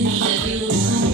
já Deus.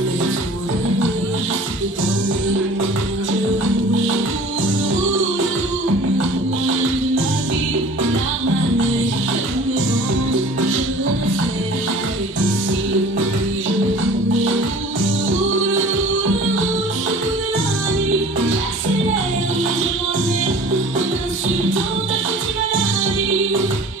you.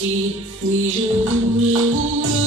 si, si yo